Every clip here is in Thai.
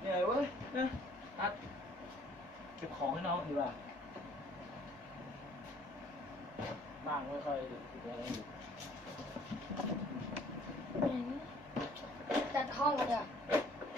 เหนื่อยเว้ยนะอัดเก็บของให้น้องดีกว่าบ้างไม่ค่อยติดอะไรอยู่จัดห้องกันเถอะ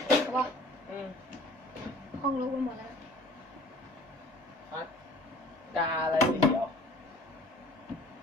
ใช่ปะอืมห้องรู้ไปหมดแล้ว อัดกาอะไรสีเขียว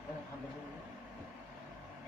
เออทำไปดู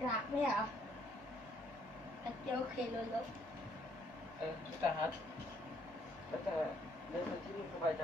รักไม่เหรอแต่เดี๋ยวโอเคเลยแล้ว เออแต่ฮัทแล้วแต่เล่นที่นี่สบายใจ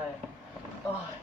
โอ้ย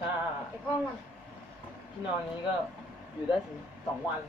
ถ้าเก็บห้องมันที่นอนนี้ก็อยู่ได้ถึงสองวัน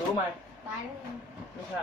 รู้ไหมตายแล้วมึงไม่ใช่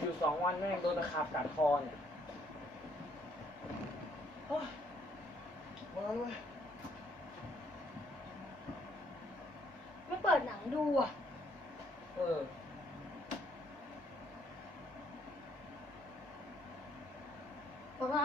อยู่สองวันแม่งโดนตะขาบกัดคอเนี่ยโอ้ยมาเลยไม่เปิดหนังดูอะ เออ บอก ว่า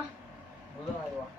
รู้เรื่องอะไรวะ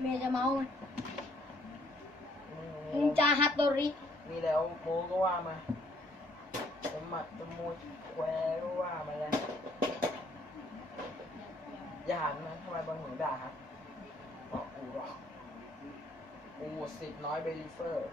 เมย์จะเมามันอืนิมนจาฮัตโตริมีแล้วโมก็ว่ามาจะหมัดจะมวยแควก็ว่ามาแล้วอย่าหันนะทำไมบางหนูด่าครับบอกกูหรอกกูสิทธิ์น้อยเบลิเฟอร์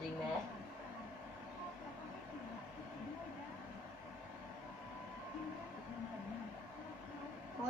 จริงนะพ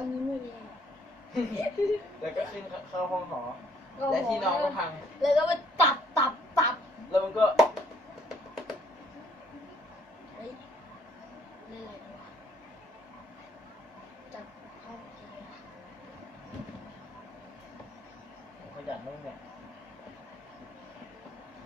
อยิ้มนี่เองแล้วก็ขึ้นเข้าห้องหอ และที่นอนก็พัง แล้วก็มาตับตับตับแล้วมันก็เฮ้ยเล่นอะไรกันวะจัดห้องโอเคอะขยันมึงเนี่ย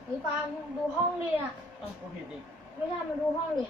เฮ้ยปามึงดูห้องดิอะเอ้ากูผิดอีกไม่ได้มาดูห้องดิ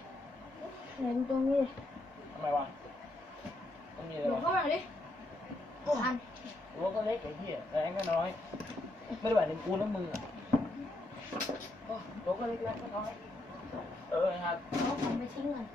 ไหนดูตรงนี้ดิทำไมวะต้องมีอะไร ดู วะ เข้ามาหน่อยดิ ทันก็เล็กไอ้เหี้ยแรงก็น้อย ไม่ได้หมายถึงกูนะมึงอะโอ้รั้วก็เล็กๆก็น้อย เออครับเอาของไปทิ้งกัน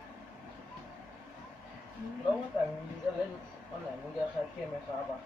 แล้วแต่มึงจะเล่นวันไหนมึงจะแคสเกมไหมครับอะ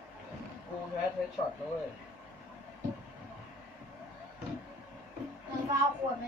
กูแคสเทสช็อตนะเว้ยเงินฟ้าเอาขวดไป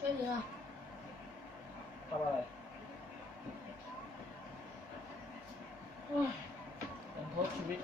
ช่วยเหลือทำอะไรเฮ้ย เป็น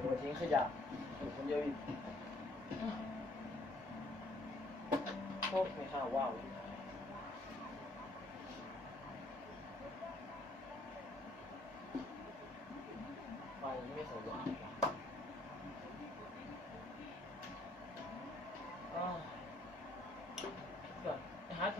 โทษชีวิตนี้เอาไปทิ้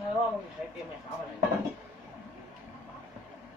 ไอ้ฮาร์ดแท้ว่ามึงใช้เกมไหนครับอะไร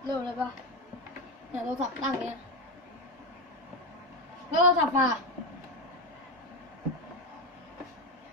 เร็วเลยปะเนี่ยโทรศัพท์ตั้งเนี้ยแล้วโทรศัพท์มา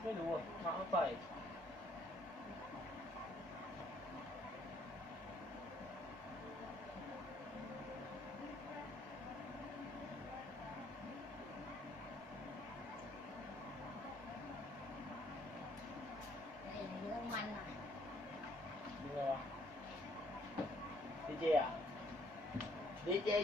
ไม่รู้อ่ะมาเอาไป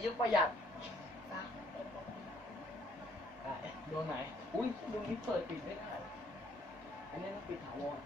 ยุคประหยัดนะอะดวงไหน อุ้ยดวงนี้เปิดปิดไม่ได้ อันนี้ต้องปิดถาวร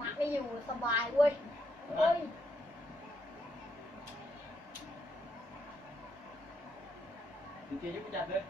มักไม่อยู่สบายเว้ยเฮ้ยดีเจยุคประหยัดเลย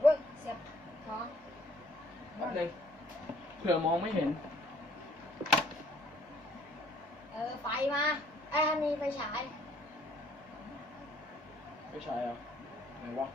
เว้ยเสียบท้องแป๊บนึงเผื่อมองไม่เห็น เออไฟมา ไอ้ฮันนี่ไฟฉาย ไม่ใช่อะไหนวะ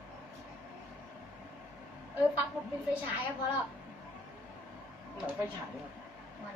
เออปักมันเป็นไฟฉายอะพอแล้วไหนไฟฉายอะมัน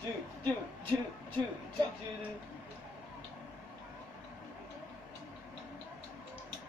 ชื่อชื่อชื่อชื่อชื่อชื่อ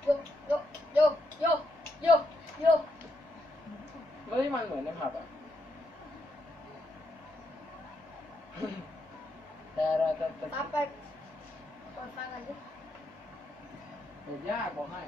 โยโยโยโยโยโยไม่ได้มันเหมือนในผับอะ ต่แต่แต่แต่ตามไปเปิดไฟกันดิเปิดยากบอกให้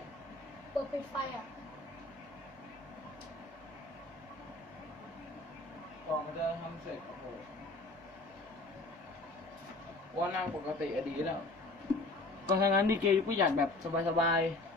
เปิดปิดไฟอะก่อนมันจะทำเสร็จโอ้โหว่านั่งปกติอะดีแล้ว ก็ถ้างั้นดีเจยุคประหยัดแบบสบายๆ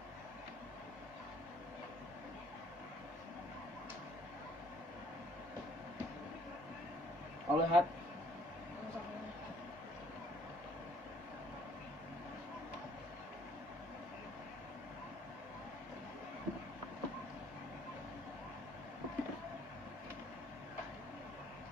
เอาเลยครับ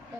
เดี๋ยวเพลง ยังไง แล้วก็ได้เดนแดนน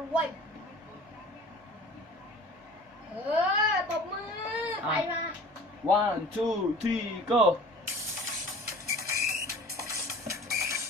ะเว้ยเออตบมือไปมา one two three go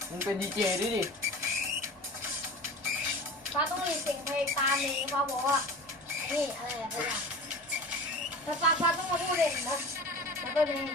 มึงเป็นดีเจด้วยดิฟ้าต้องรีเสียงเพลงตามนี้ฟ้าบอกว่านี่อะไรอะไรอะแต่ฟ้าฟ้าต้องมาพูดเองนะแล้วก็เพลง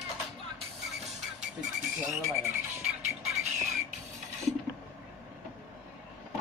ปิดปิดเพลงแล้วไปเลย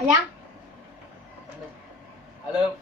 อายังเอาเริ่ม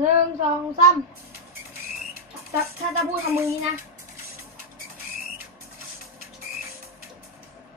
หนึ่งสองสามถ้าถ้าจะพูดทำมือนี้นะ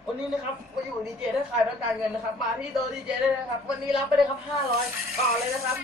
วันนี้นะครับมาอยู่ดีเจได้ขายต้องการเงินนะครับ มาที่โตดีเจได้นะครับ วันนี้รับไปเลยครับ 500 ต่อเลยนะครับ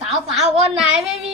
สาวสาวๆคนไหนไม่มีเมียเดิ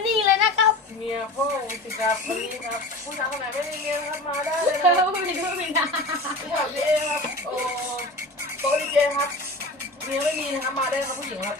นมานี่เลยนะครับเมียพ่อสิครับวันนี้ครับ ผู้ชายคนไหนไม่มีเมียนะครับมาได้เลยเอนะครับอไม่ดูไม่ได้ที่แถวนี้เองครับโอ้โตดีเจครับเมียไม่มีนะครับมาได้ครับผู้หญิงครับ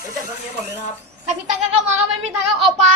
เดี๋ยวจัดกับเมียหมดเลยนะครับใครมีตังค์ก็เข้ามาก็ไม่มีตังค์ก็ออกไป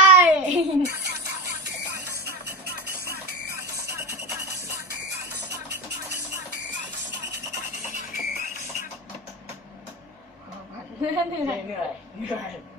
เหนื่อยเหนื่อยเหนื่อยเหนื่อยเมื่อ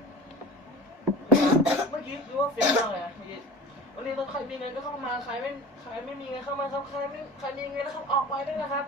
กี้รู้ว่าเฟี้ยวมากเลยนะเมื่อกี้วันนี้ต้องใครมีเงินก็เข้ามาใครไม่ใครไม่มีเงินเข้ามาครับใครไม่ใครมีเงินแล้วครับออกไปด้วยนะครับ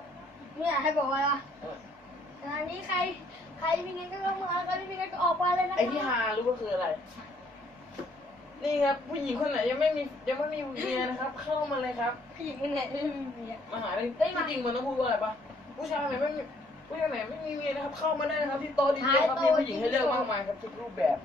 ไม่อยากให้บอกว่าเอองานนี้ใคร ใครมีเงินก็เข้ามาใครไม่มีเงินก็ออกไปเลยนะไอ้ที่ฮารู้ว่าคืออะไร นี่ครับผู้หญิงคนไหนยังไม่มียังไม่มีเมียนะครับ เข้ามาเลยครับผู้หญิงคนไหนไม่มีเมียมาหาได้เฮ้ยจริงๆมันต้องพูดว่าอะไรปะผู้ชายไหนไม่มีผู้ชายไหนไม่มีเมียนะครับ เข้ามาได้นะครับที่โต๊ะดีเจครับมีผู้หญิงให้เลือกมากมายครับทุกรูปแบบ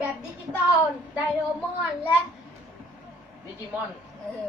แบบดิจิตอลไดโนมอนและ ดิจิมอน เออ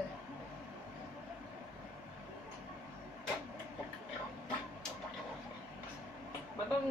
มันต้อง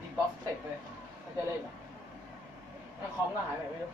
ดีบ็อกเสร็จเลยมันจะเล่นอะไอ้คอมก็หายไปไม่รู้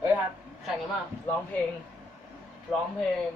เอ้ยครับแข่งกันมาร้องเพลง ร้องเพลง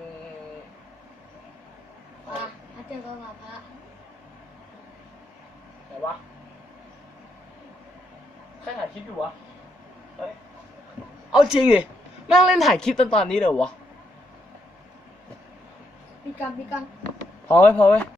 พระพระเจ้าก็มาพระ ไหนวะ ใครถ่ายคลิปอยู่วะ เฮ้ย เอาจริงดิแม่งเล่นถ่ายคลิปตอนตอนนี้เลยวะมีกันมีกัน พอไว้พอไว้